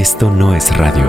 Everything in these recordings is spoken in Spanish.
Esto no es radio.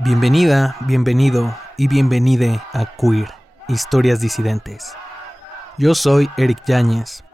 Bienvenida, bienvenido y bienvenide a Queer, Historias Disidentes. Yo soy Eric Yáñez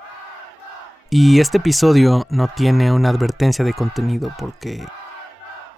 y este episodio no tiene una advertencia de contenido porque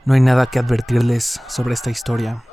no hay nada que advertirles sobre esta historia.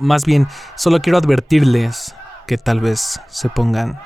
Más bien, solo quiero advertirles que tal vez se pongan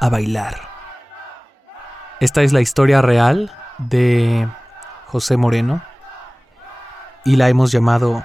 a bailar. Esta es la historia real de José Moreno y la hemos llamado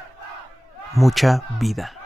Mucha Vida.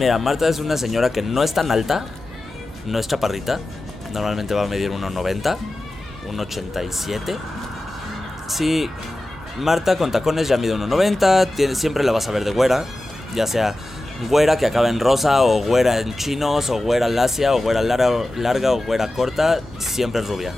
Mira, Marta es una señora que no es tan alta, no es chaparrita, normalmente va a medir 1,90, 1,87. Sí, Marta con tacones ya mide 1,90, tiene- siempre la vas a ver de güera, ya sea güera que acaba en rosa o güera en chinos o güera lacia o güera larga, larga o güera corta, siempre es rubia.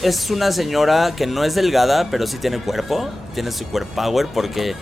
Es una señora que no es delgada, pero sí tiene cuerpo, tiene su cuerpo power porque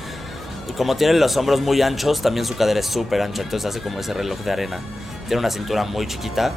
como tiene los hombros muy anchos, también su cadera es súper ancha, entonces hace como ese reloj de arena. Tiene una cintura muy chiquita.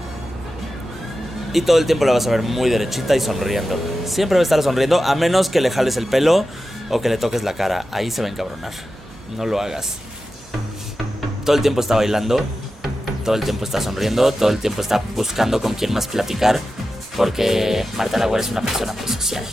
Y todo el tiempo la vas a ver muy derechita y sonriendo. Siempre va a estar sonriendo, a menos que le jales el pelo o que le toques la cara. Ahí se va a encabronar. No lo hagas. Todo el tiempo está bailando, todo el tiempo está sonriendo, todo el tiempo está buscando con quién más platicar. Porque Marta Lagüera es una persona muy social.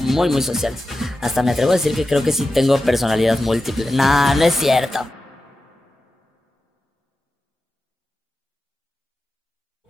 Muy, muy social. Hasta me atrevo a decir que creo que sí tengo personalidad múltiple. No, no es cierto.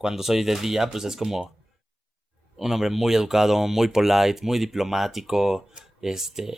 cuando soy de día, pues es como un hombre muy educado, muy polite, muy diplomático, este,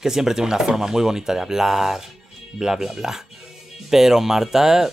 que siempre tiene una forma muy bonita de hablar, bla, bla, bla. Pero Marta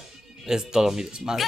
es todo mi desmadre.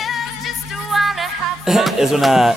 es una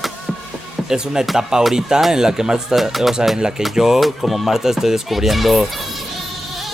es una etapa ahorita en la que Marta o sea, en la que yo como Marta estoy descubriendo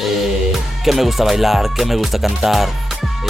eh, qué me gusta bailar, qué me gusta cantar,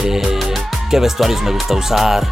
eh, qué vestuarios me gusta usar,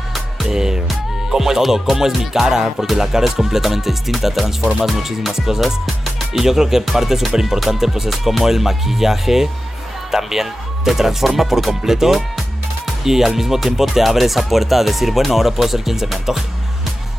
eh, cómo es todo, cómo es mi cara, porque la cara es completamente distinta, transformas muchísimas cosas. Y yo creo que parte súper importante pues es cómo el maquillaje también te transforma por completo y al mismo tiempo te abre esa puerta a decir, bueno, ahora puedo ser quien se me antoje.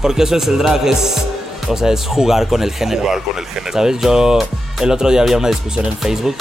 Porque eso es el drag, es, o sea, es jugar con el género. jugar con el género. ¿Sabes? Yo el otro día había una discusión en Facebook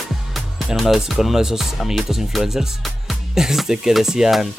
en una de- con uno de esos amiguitos influencers este, que decían,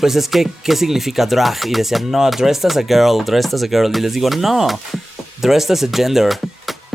pues es que, ¿qué significa drag? Y decían, no, dressed as a girl, dressed as a girl. Y les digo, no, dressed as a gender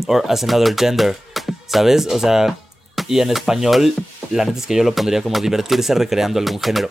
or as another gender. ¿Sabes? O sea, y en español, la neta es que yo lo pondría como divertirse recreando algún género.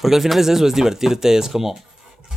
Porque al final es eso, es divertirte, es como,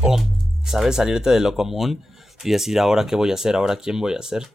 ¡pum! ¿Sabes? Salirte de lo común y decir, ahora qué voy a hacer, ahora quién voy a ser.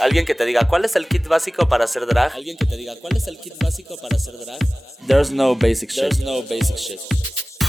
Alguien que te diga, ¿cuál es el kit básico para hacer drag? Alguien que te diga, ¿cuál es el kit básico para hacer drag? There's no basic shit. There's no basic shit.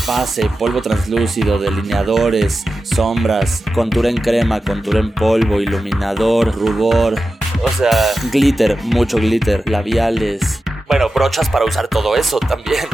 Base, polvo translúcido, delineadores, sombras, contura en crema, contura en polvo, iluminador, rubor. O sea, glitter, mucho glitter, labiales. Bueno, brochas para usar todo eso también.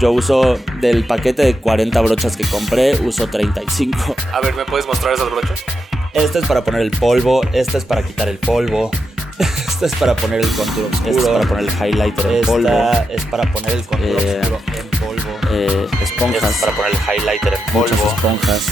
Yo uso del paquete de 40 brochas que compré, uso 35. A ver, ¿me puedes mostrar esas brochas? Esta es para poner el polvo, esta es para quitar el polvo, esta es para poner el contour oscuro, esta es para poner el highlighter en Esta polvo, es para poner el contour eh, oscuro en polvo, eh, esponjas. esta es para poner el highlighter en Muchas polvo. esponjas.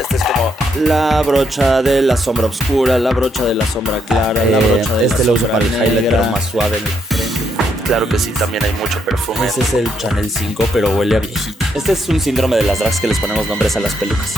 Esta es como la brocha de la sombra oscura, la brocha de la sombra clara, la Eh, brocha de este la lo uso para el highlighter más suave en el frente. Claro que sí, también hay mucho perfume. Ese es el Chanel 5, pero huele a viejita. Este es un síndrome de las drags que les ponemos nombres a las pelucas.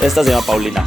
Esta se llama Paulina.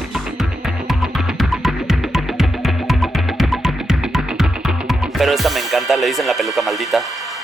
Pero esta me encanta, le dicen la peluca maldita.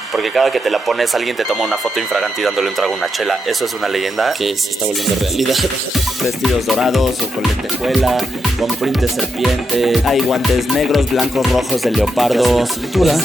Porque cada que te la pones, alguien te toma una foto infragante y dándole un trago a una chela. Eso es una leyenda que se está volviendo realidad. Vestidos dorados o con lentejuela, con print de serpiente. Hay guantes negros, blancos, rojos de leopardo. Cintura.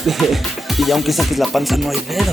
Y aunque saques la panza, no hay dedo.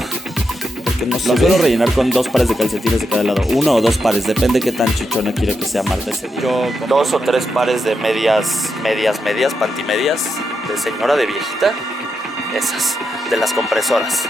porque no Lo suelo rellenar con dos pares de calcetines de cada lado. Uno o dos pares, depende qué tan chichona quiero que sea Marta ese día. Yo dos o tres pares de medias, medias, medias, pantimedias, de señora, de viejita. Esas, de las compresoras.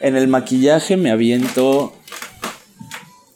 En el maquillaje me aviento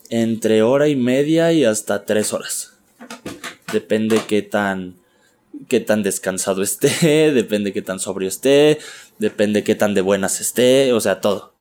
entre hora y media y hasta tres horas. Depende qué tan, qué tan descansado esté, depende qué tan sobrio esté, depende qué tan de buenas esté, o sea, todo.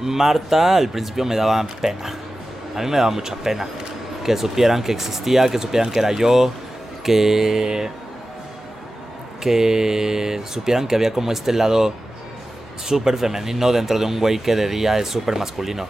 Marta al principio me daba pena. A mí me daba mucha pena. Que supieran que existía, que supieran que era yo, que que supieran que había como este lado súper femenino dentro de un güey que de día es súper masculino.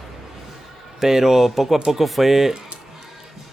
Pero poco a poco fue...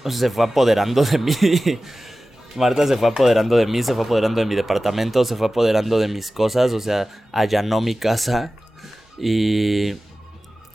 O sea, se fue apoderando de mí. Marta se fue apoderando de mí, se fue apoderando de mi departamento, se fue apoderando de mis cosas, o sea, allanó mi casa y,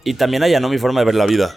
y también allanó mi forma de ver la vida.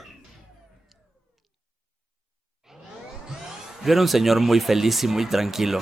Yo era un señor muy feliz y muy tranquilo.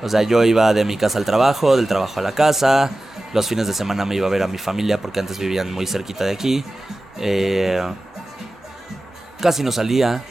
O sea, yo iba de mi casa al trabajo, del trabajo a la casa. Los fines de semana me iba a ver a mi familia porque antes vivían muy cerquita de aquí. Eh, casi no salía.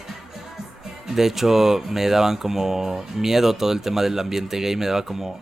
De hecho, me daban como miedo todo el tema del ambiente gay. Me daba como...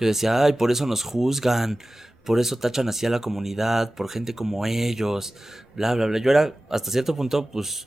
Yo decía, ay, por eso nos juzgan. Por eso tachan así a la comunidad. Por gente como ellos. Bla, bla, bla. Yo era, hasta cierto punto, pues...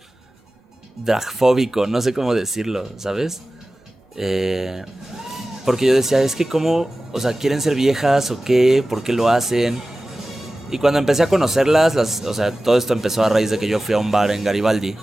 Dragfóbico. No sé cómo decirlo, ¿sabes? Eh, porque yo decía, es que cómo, o sea, quieren ser viejas o qué, por qué lo hacen. Y cuando empecé a conocerlas, las, o sea, todo esto empezó a raíz de que yo fui a un bar en Garibaldi.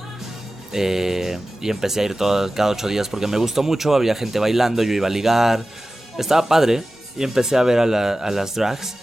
eh, y empecé a ir todo, cada ocho días porque me gustó mucho, había gente bailando, yo iba a ligar. Estaba padre. Y empecé a ver a, la- a las drags.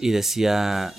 Y decía,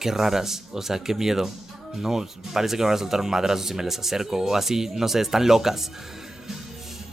qué raras, o sea, qué miedo. No, parece que me van a soltar un madrazo si me les acerco. O así, no sé, están locas.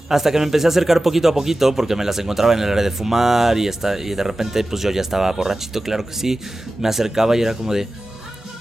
Hasta que me empecé a acercar poquito a poquito porque me las encontraba en el área de fumar y, esta, y de repente pues yo ya estaba borrachito, claro que sí. Me acercaba y era como de...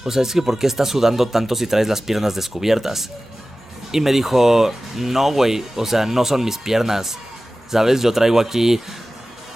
O sea, es que ¿por qué estás sudando tanto si traes las piernas descubiertas? Y me dijo, no, güey, o sea, no son mis piernas. ¿Sabes? Yo traigo aquí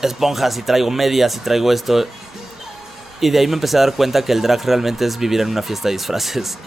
esponjas y traigo medias y traigo esto. Y de ahí me empecé a dar cuenta que el drag realmente es vivir en una fiesta de disfraces.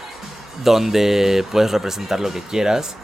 Donde puedes representar lo que quieras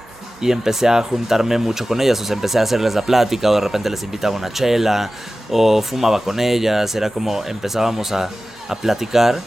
y empecé a juntarme mucho con ellas, o sea, empecé a hacerles la plática, o de repente les invitaba una chela, o fumaba con ellas, era como empezábamos a, a platicar.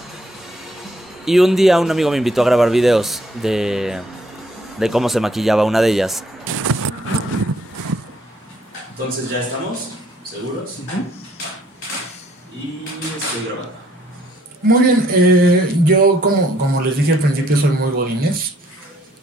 Y un día un amigo me invitó a grabar videos de, de cómo se maquillaba una de ellas. Entonces ya estamos, seguros. Y estoy grabando. Muy bien, eh, yo como, como les dije al principio soy muy godines.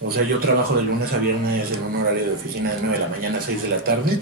O sea, yo trabajo de lunes a viernes en un horario de oficina de 9 de la mañana a 6 de la tarde.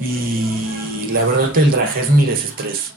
Y la verdad el traje es mi desestrés.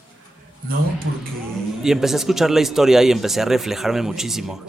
¿No? Porque... Y empecé a escuchar la historia y empecé a reflejarme muchísimo.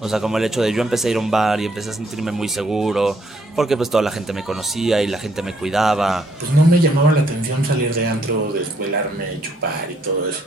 O sea, como el hecho de yo empecé a ir a un bar y empecé a sentirme muy seguro, porque pues toda la gente me conocía y la gente me cuidaba. Pues no me llamaba la atención salir de antro, desvelarme, chupar y todo eso.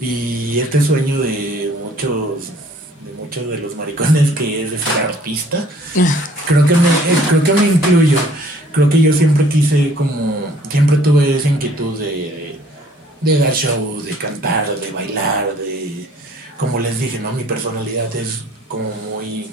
Y este sueño de muchos muchos de los maricones que es de ser artista, creo que me eh, creo que me incluyo. Creo que yo siempre quise como siempre tuve esa inquietud de, de dar show, de cantar, de bailar, de como les dije, ¿no? Mi personalidad es como muy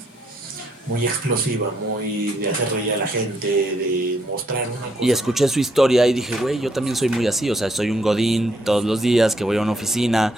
muy explosiva, muy de hacer reír a la gente, de mostrar una cosa. Y escuché su historia y dije, güey, yo también soy muy así. O sea, soy un godín todos los días que voy a una oficina,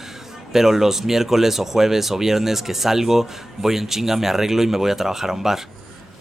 pero los miércoles o jueves o viernes que salgo, voy en chinga, me arreglo y me voy a trabajar a un bar.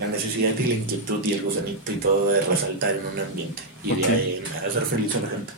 la necesidad y la inquietud y el gusanito y todo de resaltar en un ambiente y de ahí hacer feliz a la gente.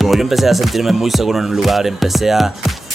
Como yo empecé a sentirme muy seguro en un lugar, empecé a,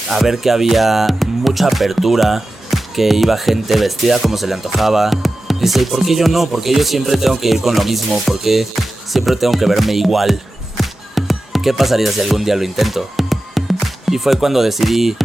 a ver que había mucha apertura, que iba gente vestida como se le antojaba. Dice, ¿y por qué yo no? ¿Por qué yo siempre tengo que ir con lo mismo? ¿Por qué siempre tengo que verme igual? ¿Qué pasaría si algún día lo intento? Y fue cuando decidí,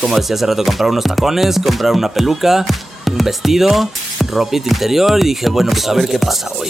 como decía hace rato, comprar unos tacones, comprar una peluca, un vestido, ropita interior y dije, bueno, pues a ver qué pasa hoy.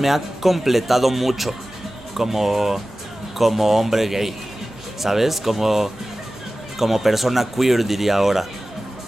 Me ha completado mucho como, como hombre gay, ¿sabes? Como, como persona queer diría ahora.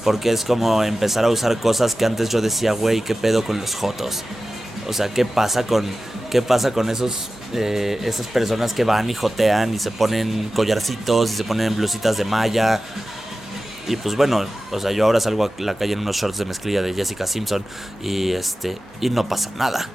Porque es como empezar a usar cosas que antes yo decía, güey, ¿qué pedo con los jotos? O sea, ¿qué pasa con, qué pasa con esos, eh, esas personas que van y jotean y se ponen collarcitos y se ponen blusitas de malla? Y pues bueno, o sea, yo ahora salgo a la calle en unos shorts de mezclilla de Jessica Simpson y este y no pasa nada.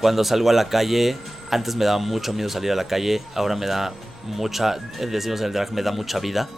Cuando salgo a la calle, antes me daba mucho miedo salir a la calle, ahora me da mucha, eh, decimos en el drag, me da mucha vida,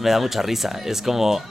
me da mucha risa. Es como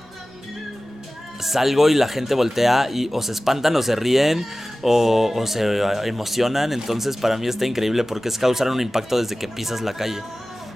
salgo y la gente voltea y o se espantan o se ríen o, se emocionan. Entonces para mí está increíble porque es causar un impacto desde que pisas la calle.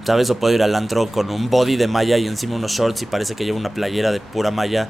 ¿Sabes? O puedo ir al antro con un body de malla y encima unos shorts y parece que llevo una playera de pura malla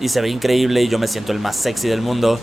y se ve increíble y yo me siento el más sexy del mundo.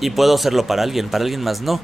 Y puedo serlo para alguien, para alguien más no.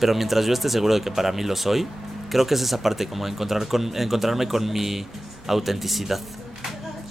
Pero mientras yo esté seguro de que para mí lo soy, creo que es esa parte, como encontrar con, encontrarme con mi autenticidad,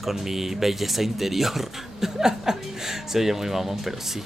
con mi belleza interior. se oye muy mamón, pero sí.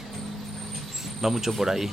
Va mucho por ahí.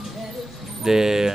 De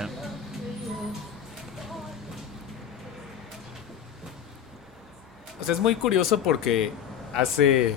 O sea, es muy curioso porque hace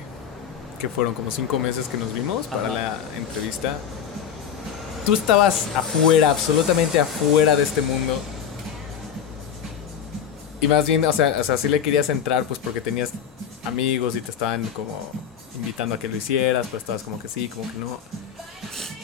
que fueron como cinco meses que nos vimos para la entrevista. Tú estabas afuera, absolutamente afuera de este mundo. Y más bien, o sea, o sea, sí le querías entrar pues porque tenías amigos y te estaban como invitando a que lo hicieras, pues estabas como que sí, como que no.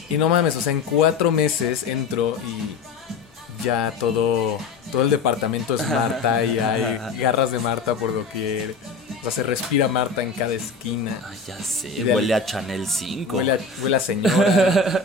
Y no mames, o sea, en cuatro meses entro y ya todo, todo el departamento es Marta y hay garras de Marta por doquier. O sea, se respira Marta en cada esquina. Ay, ya sé, huele a Chanel 5. Huele a, huele a señora.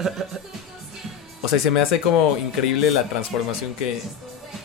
o sea, y se me hace como increíble la transformación que...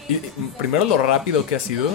y primero lo rápido que ha sido,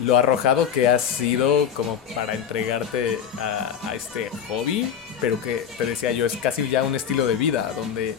lo arrojado que has sido como para entregarte a, a este hobby, pero que te decía yo, es casi ya un estilo de vida, donde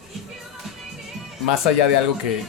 más allá de algo que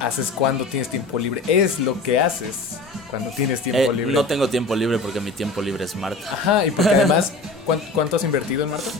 haces cuando tienes tiempo libre, es lo que haces cuando tienes tiempo Eh, libre. no tengo tiempo libre porque mi tiempo libre es Marta. Ajá, y porque además, ¿cuán- ¿cuánto has invertido en Marta?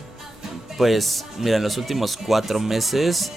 Pues mira, en los últimos cuatro meses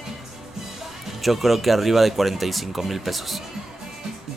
yo creo que arriba de 45 mil pesos.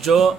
Yo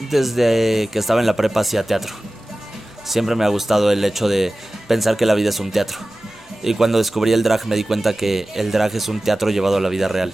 desde que estaba en la prepa hacía teatro. Siempre me ha gustado el hecho de pensar que la vida es un teatro. Y cuando descubrí el drag me di cuenta que el drag es un teatro llevado a la vida real.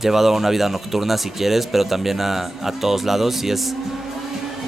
Llevado a una vida nocturna si quieres, pero también a, a todos lados y es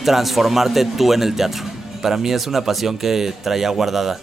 transformarte tú en el teatro. Para mí es una pasión que traía guardada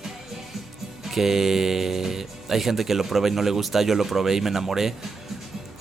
que hay gente que lo prueba y no le gusta, yo lo probé y me enamoré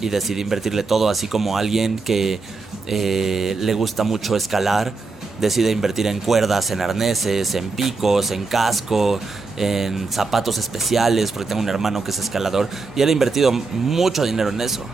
y decidí invertirle todo, así como alguien que eh, le gusta mucho escalar, decide invertir en cuerdas, en arneses, en picos, en casco, en zapatos especiales, porque tengo un hermano que es escalador y él ha invertido mucho dinero en eso.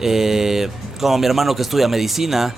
Eh, como mi hermano que estudia medicina,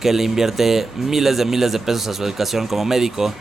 que le invierte miles de miles de pesos a su educación como médico,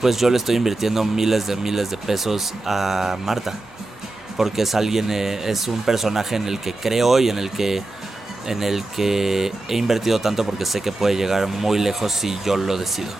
pues yo le estoy invirtiendo miles de miles de pesos a Marta. Porque es alguien, eh, es un personaje en el que creo y en el que, en el que he invertido tanto porque sé que puede llegar muy lejos si yo lo decido.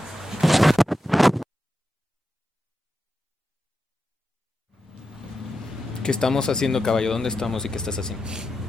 ¿Qué estamos haciendo, caballo? ¿Dónde estamos y qué estás haciendo?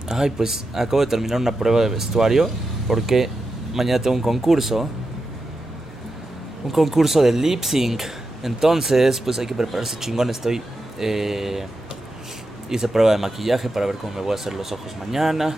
Ay, pues acabo de terminar una prueba de vestuario porque mañana tengo un concurso. Un concurso de lip sync. Entonces, pues hay que prepararse chingón. Estoy. eh, hice prueba de maquillaje para ver cómo me voy a hacer los ojos mañana.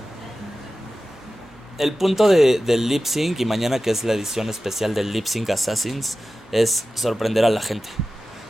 El punto de, del lip sync y mañana que es la edición especial del Lip Sync Assassins es sorprender a la gente.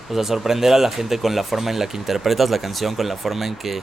O sea, sorprender a la gente con la forma en la que interpretas la canción, con la forma en que,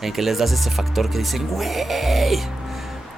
en que les das ese factor que dicen, güey,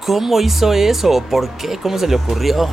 ¿cómo hizo eso? ¿Por qué? ¿Cómo se le ocurrió?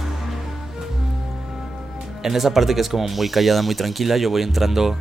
En esa parte que es como muy callada, muy tranquila, yo voy entrando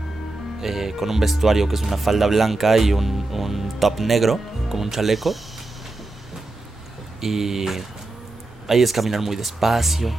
eh, con un vestuario que es una falda blanca y un, un top negro, como un chaleco. Y ahí es caminar muy despacio,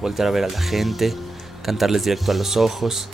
voltear a ver a la gente, cantarles directo a los ojos.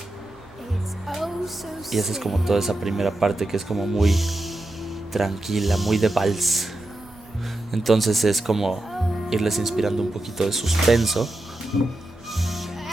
Y esa es como toda esa primera parte que es como muy tranquila, muy de vals. Entonces es como irles inspirando un poquito de suspenso.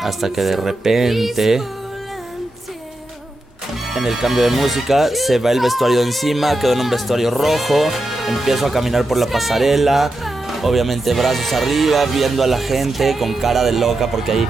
Hasta que de repente, en el cambio de música, se va el vestuario de encima, quedo en un vestuario rojo, empiezo a caminar por la pasarela, obviamente brazos arriba, viendo a la gente con cara de loca porque ahí...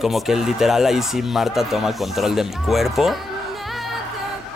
Como que el literal ahí sí Marta toma control de mi cuerpo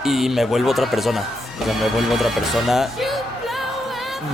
y me vuelvo otra persona. Me vuelvo otra persona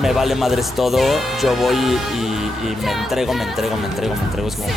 me vale madres todo. Yo voy y, y me entrego, me entrego, me entrego, me entrego. Es como ¡pum!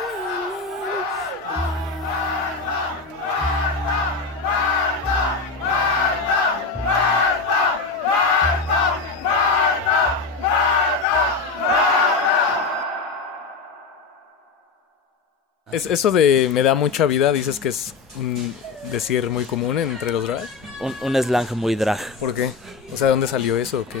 Eso de me da mucha vida, dices que es un decir muy común entre los drag. Un, un slang muy drag. ¿Por qué? O sea, ¿de dónde salió eso? ¿Qué,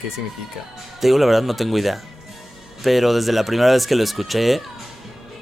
qué significa? Te digo la verdad, no tengo idea. Pero desde la primera vez que lo escuché,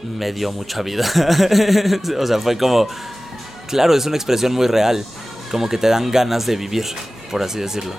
me dio mucha vida. o sea, fue como. Claro, es una expresión muy real. Como que te dan ganas de vivir, por así decirlo.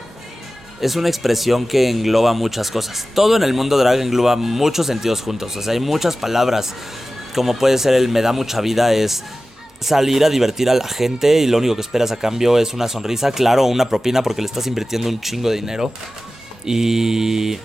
Es una expresión que engloba muchas cosas. Todo en el mundo drag engloba muchos sentidos juntos. O sea, hay muchas palabras. Como puede ser el me da mucha vida, es salir a divertir a la gente y lo único que esperas a cambio es una sonrisa, claro, una propina porque le estás invirtiendo un chingo de dinero. Y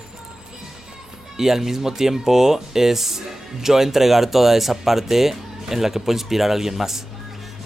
y al mismo tiempo es yo entregar toda esa parte en la que puedo inspirar a alguien más.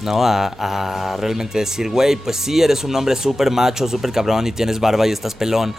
¿No? A, realmente decir, güey, pues sí, eres un hombre súper macho, súper cabrón y tienes barba y estás pelón.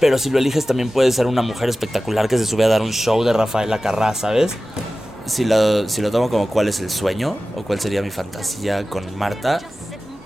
Pero si lo eliges también puedes ser una mujer espectacular que se sube a dar un show de Rafaela Carrá, ¿sabes? Si lo, si lo tomo como cuál es el sueño o cuál sería mi fantasía con Marta,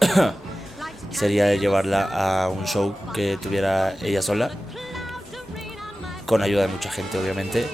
sería llevarla a un show que tuviera ella sola con ayuda de mucha gente obviamente,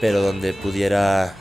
pero donde pudiera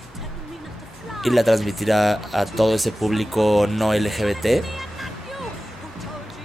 irle a transmitir a, a todo ese público no LGBT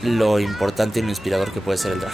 lo importante y lo inspirador que puede ser el drag.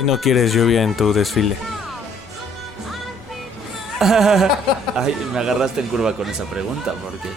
Y no quieres lluvia en tu desfile. Ay, me agarraste en curva con esa pregunta porque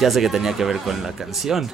ya sé que tenía que ver con la canción.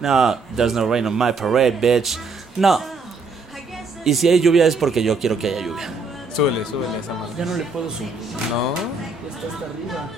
no, there's no rain on my parade, bitch. No. Y si hay lluvia es porque yo quiero que haya lluvia. Súbele, súbele esa mano. Ya no le puedo subir. No. Ya está hasta arriba.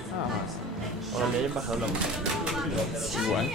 Ahora le he bajado la música. Igual.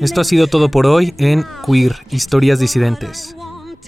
Esto ha sido todo por hoy en Queer, Historias Disidentes.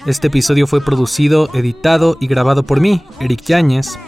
Este episodio fue producido, editado y grabado por mí, Eric Yáñez.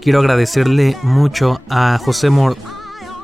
Quiero agradecerle mucho a José Mor...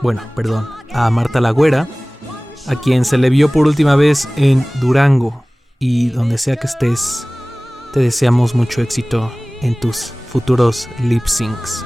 Bueno, perdón, a Marta Lagüera, a quien se le vio por última vez en Durango. Y donde sea que estés, te deseamos mucho éxito en tus futuros lip syncs.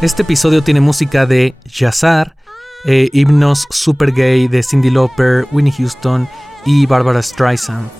Este episodio tiene música de Yazar, eh, himnos super gay de Cindy Lauper, Winnie Houston y Barbara Streisand.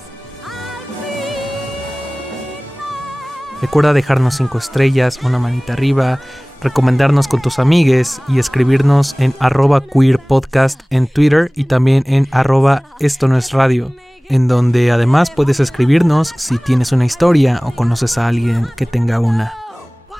Recuerda dejarnos 5 estrellas, una manita arriba, recomendarnos con tus amigues y escribirnos en arroba queer podcast en Twitter y también en arroba esto no es radio, en donde además puedes escribirnos si tienes una historia o conoces a alguien que tenga una.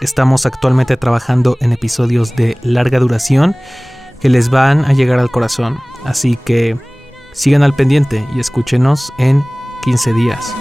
Estamos actualmente trabajando en episodios de larga duración que les van a llegar al corazón, así que sigan al pendiente y escúchenos en 15 días.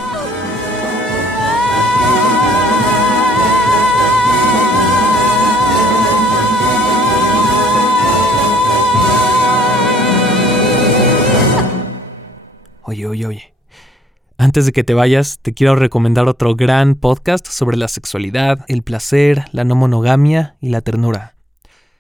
Antes de que te vayas, te quiero recomendar otro gran podcast sobre la sexualidad, el placer, la no monogamia y la ternura.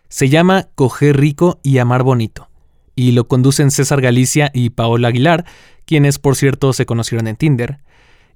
Se llama Coger rico y amar bonito, y lo conducen César Galicia y Paola Aguilar, quienes por cierto se conocieron en Tinder.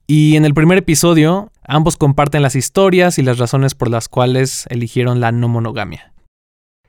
Y en el primer episodio, ambos comparten las historias y las razones por las cuales eligieron la no monogamia.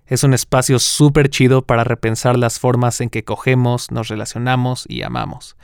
Es un espacio súper chido para repensar las formas en que cogemos, nos relacionamos y amamos.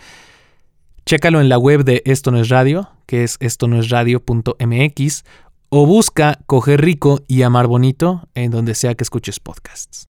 Chécalo en la web de Esto No es Radio, que es esto no o busca Coger Rico y Amar Bonito en donde sea que escuches podcasts.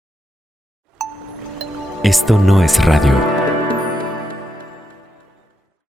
Esto no es radio.